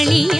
കളിയ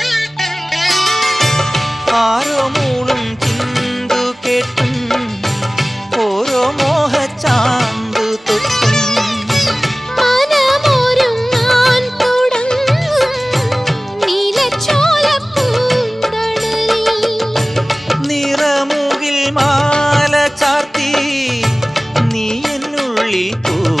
மகளில் பூ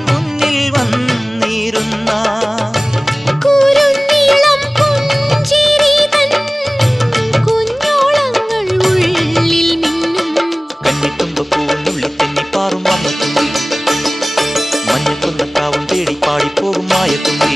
മുന്നിൽ വന്നിരുന്ന മഞ്ഞക്കുന്നക്കാവും തേടി പാടിപ്പോകും മായത്തുമ്പി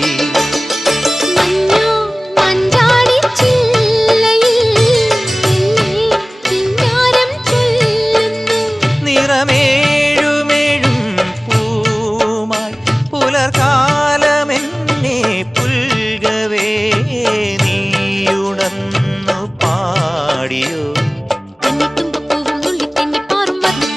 നിറമേ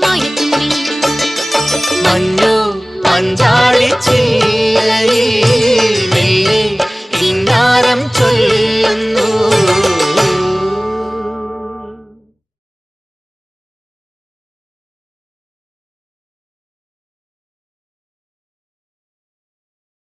മായത്തുമ്പി. മഞ്ഞു മഞ്ചാടി കിന്നാരം ചൊല്ലുന്നു.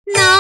നാവാനദി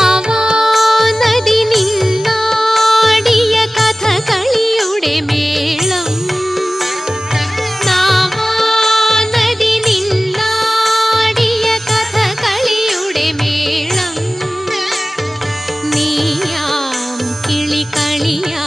மணியா